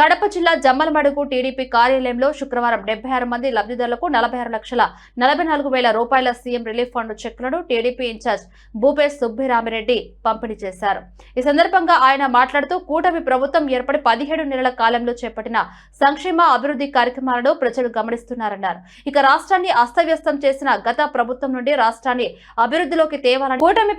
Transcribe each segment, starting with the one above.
కడప జిల్లా జమ్మలమడుగు టీడీపీ కార్యాలయంలో శుక్రవారం డెబ్బై ఆరు మంది లబ్ధిదారులకు నలభై ఆరు లక్షల నలభై నాలుగు వేల రూపాయల సీఎం రిలీఫ్ ఫండ్ చెక్కులను టీడీపీ ఇన్ఛార్జ్ భూపేష్ సుబ్బిరామిరెడ్డి పంపిణీ చేశారు. ఈ సందర్భంగా ఆయన మాట్లాడుతూ కూటమి ప్రభుత్వం ఏర్పడి పదిహేడు నెలల కాలంలో చేపట్టిన సంక్షేమ అభివృద్ధి కార్యక్రమాలను ప్రజలు గమనిస్తున్నారన్నారు. ఇక రాష్ట్రాన్ని అస్తవ్యస్తం చేసిన గత ప్రభుత్వం నుండి రాష్ట్రాన్ని అభివృద్ధిలోకి తేవాలని కూటమి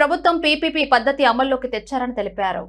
ప్రభుత్వం పీపీపీ పద్ధతి అమల్లోకి తెచ్చారని తెలిపారు.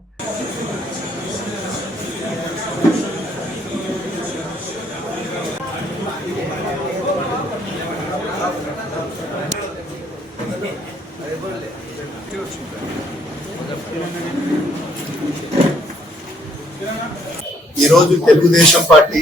ఈరోజు తెలుగుదేశం పార్టీ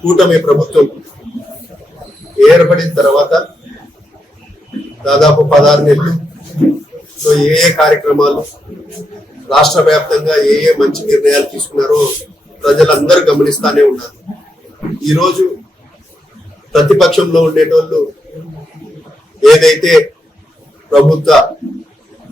కూటమి ప్రభుత్వం ఏర్పడిన తర్వాత దాదాపు పదహారు నెలలు. సో ఏ ఏ కార్యక్రమాలు రాష్ట్ర వ్యాప్తంగా ఏ ఏ మంచి నిర్ణయాలు తీసుకున్నారో ప్రజలందరూ గమనిస్తానే ఉన్నారు. ఈరోజు ప్రతిపక్షంలో ఉండేటోళ్ళు ఏదైతే ప్రభుత్వ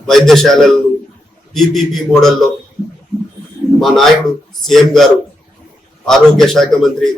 వైద్యశాలలను పిపిపి మోడల్లో మా నాయకుడు సీఎం గారు ఆరోగ్య శాఖ మంత్రి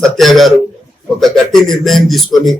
సత్య గారు ఒక గట్టి నిర్ణయం తీసుకొని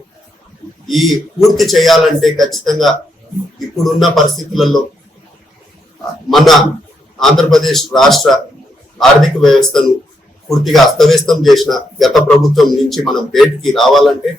ఈ పూర్తి చేయాలంటే ఖచ్చితంగా ఇప్పుడున్న పరిస్థితులలో మన ఆంధ్రప్రదేశ్ రాష్ట్ర ఆర్థిక వ్యవస్థను పూర్తిగా అస్తవ్యస్తం చేసిన గత ప్రభుత్వం నుంచి మనం బయటికి రావాలంటే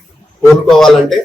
కోలుకోవాలంటే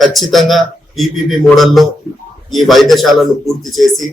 ఖచ్చితంగా పీపీపీ మోడల్లో ఈ వైద్యశాలను పూర్తి చేసి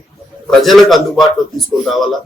ప్రజలకు అందుబాటులో తీసుకొని రావాలా?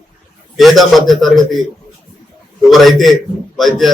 పేద మధ్య తరగతి ఎవరైతే వైద్య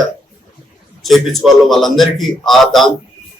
చేపించుకోవాలో వాళ్ళందరికీ ఆ దా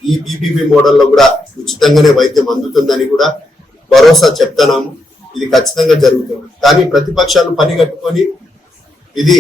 ఈ పీపీపీ మోడల్లో కూడా ఉచితంగానే వైద్యం అందుతుందని కూడా భరోసా చెప్తున్నాము. ఇది ఖచ్చితంగా జరుగుతుంది. కానీ ప్రతిపక్షాలు పని కట్టుకొని ఇది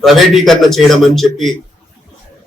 ప్రైవేటీకరణ చేయడం అని చెప్పి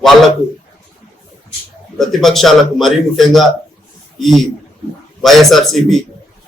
వాళ్ళకు ప్రతిపక్షాలకు మరీ ముఖ్యంగా ఈ వైఎస్ఆర్సిపి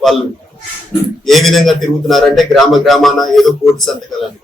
వాళ్ళు ఏ విధంగా తిరుగుతున్నారంటే గ్రామ గ్రామాన ఏదో కోటి సంతకాలని.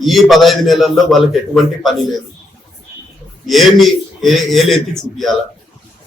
ఈ పదహైదు నెలల్లో వాళ్ళకి ఎటువంటి పని లేదు. ఏమి ఏ ఏలెత్తి చూపించాలా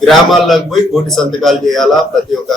గ్రామాల్లోకి పోయి కోటి సంతకాలు చేయాలా ప్రతి ఒక్క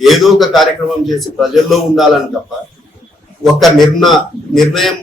ఏదో ఒక కార్యక్రమం చేసి ప్రజల్లో ఉండాలని తప్ప ఒక నిర్ణ నిర్ణయం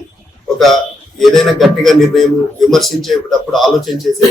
ఒక ఏదైనా గట్టిగా నిర్ణయం విమర్శించేటప్పుడు ఆలోచన చేసే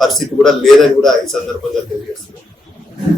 పరిస్థితి కూడా లేదని కూడా ఈ సందర్భంగా తెలియజేస్తున్నాను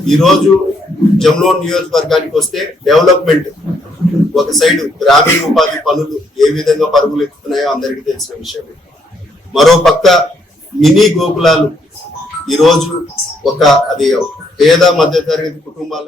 ఈ రోజు జమ్లోన్ నియోజకవర్గానికి వస్తే డెవలప్మెంట్ ఒక సైడ్ గ్రామీణ ఉపాధి పనులు ఏ విధంగా పరుగులు ఎక్కుతున్నాయో అందరికీ తెలిసిన విషయం మరో పక్క మినీ గోకులాలు ఈ రోజు ఒక అది పేద మధ్యతరగతి కుటుంబాల